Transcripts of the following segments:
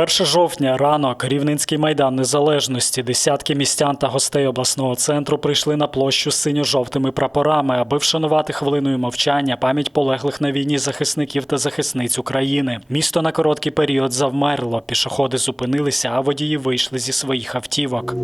1 жовтня ранок Рівненський майдан незалежності. Десятки містян та гостей обласного центру прийшли на площу з синьо-жовтими прапорами, аби вшанувати хвилиною мовчання пам'ять полеглих на війні захисників та захисниць України. Місто на короткий період завмерло. Пішоходи зупинилися, а водії вийшли зі своїх автівок.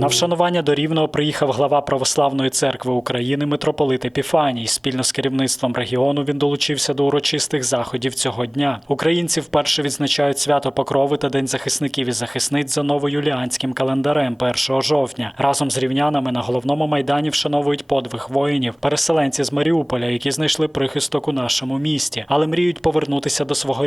На вшанування до Рівного приїхав глава Православної церкви України митрополит Епіфаній. Спільно з керівництвом регіону він долучився до урочистих заходів цього дня. Українці вперше відзначають свято Покрови та День захисників і захисниць за новоюліанським календарем 1 жовтня. Разом з рівнянами на головному майдані вшановують подвиг воїнів, переселенці з Маріуполя, які знайшли прихисток у нашому місті, але мріють повернутися до свого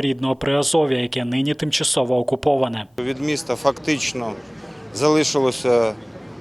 рідного Приазов'я, яке нині тимчасово окуповане. Від міста фактично залишилося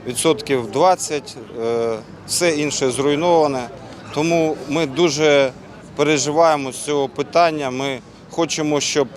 відсотків 20, е, все інше зруйноване. Тому ми дуже переживаємо з цього питання. Ми хочемо, щоб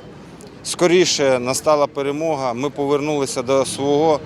скоріше настала перемога. Ми повернулися до свого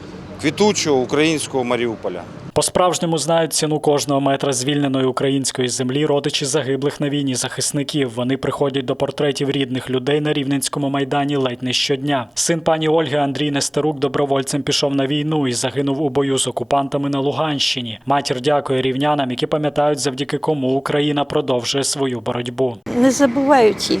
квітучого українського Маріуполя. По-справжньому знають ціну кожного метра звільненої української землі родичі загиблих на війні захисників. Вони приходять до портретів рідних людей на Рівненському майдані ледь не щодня. Син пані Ольги Андрій Нестерук добровольцем пішов на війну і загинув у бою з окупантами на Луганщині. Матір дякує рівнянам, які пам'ятають, завдяки кому Україна продовжує свою боротьбу. не забувають їх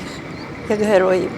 як героїв.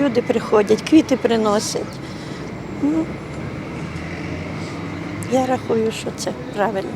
Люди приходять, квіти приносять. Ну, я рахую, що це правильно.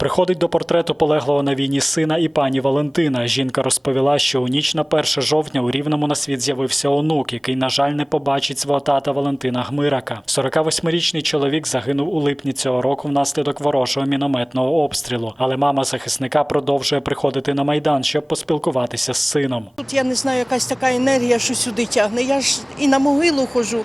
Приходить до портрету полеглого на війні сина і пані Валентина. Жінка розповіла, що у ніч на 1 жовтня у Рівному на світ з'явився онук, який, на жаль, не побачить свого тата Валентина Гмирака. 48-річний чоловік загинув у липні цього року внаслідок ворожого мінометного обстрілу. Але мама захисника продовжує приходити на майдан, щоб поспілкуватися з сином. Тут я не знаю, якась така енергія, що сюди тягне. Я ж і на могилу ходжу,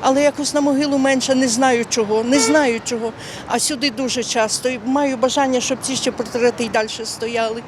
але якось на могилу менше не знаю чого, не знаю чого. А сюди дуже часто. І маю бажання, щоб ці ще портрети й далі стояли.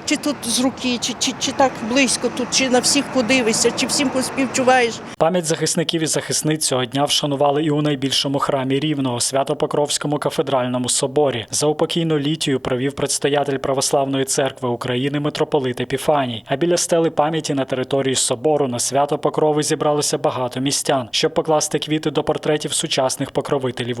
Чи тут з руки, чи, чи, чи так близько тут, чи на всіх подивишся, чи всім поспівчуваєш. Пам'ять захисників і захисниць цього дня вшанували і у найбільшому храмі Рівного Свято-Покровському кафедральному соборі. За упокійну літію провів предстоятель Православної церкви України митрополит Епіфаній. А біля стели пам'яті на території собору на свято Покрови зібралося багато містян, щоб покласти квіти до портретів сучасних покровителів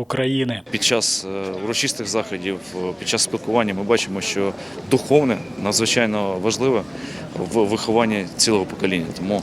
України. Під час е, урочистих заходів, е, під час спілкування ми бачимо, що духовне надзвичайно важливе в вихованні цілого покоління. Тому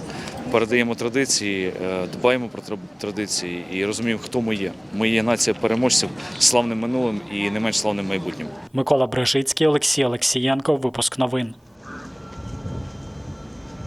передаємо традиції, е, дбаємо про традиції і розуміємо, хто ми є. Ми є нація переможців славним минулим і не менш славним майбутнім. Микола Брежицький, Олексій Олексієнко. Випуск новин.